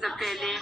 Zapeli.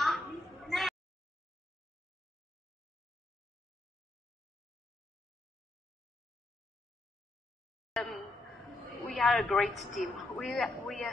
we are a great team. We, we uh,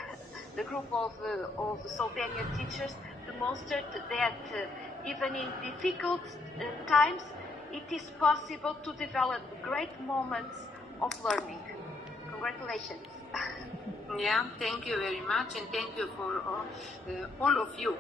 the group of, uh, of Slovenian teachers demonstrated that uh, even in difficult uh, times, it is possible to develop great moments of learning. Congratulations. Yeah, thank you very much, and thank you for all, uh, all of you.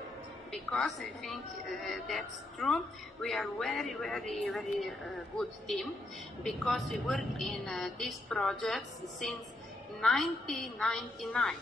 Because I think uh, that's true. We are very, very, very uh, good team because we work in uh, these projects since 1999.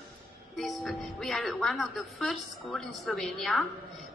This, we are one of the first school in Slovenia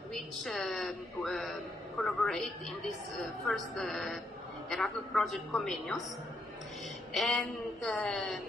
which uh, uh, collaborate in this uh, first uh, Erasmus project Comenius and um,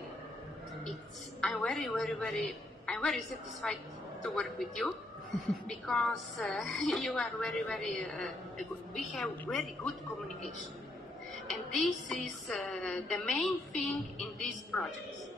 it's I'm very very very I'm very satisfied to work with you because uh, you are very very uh, we have very good communication and this is uh, the main thing in these projects.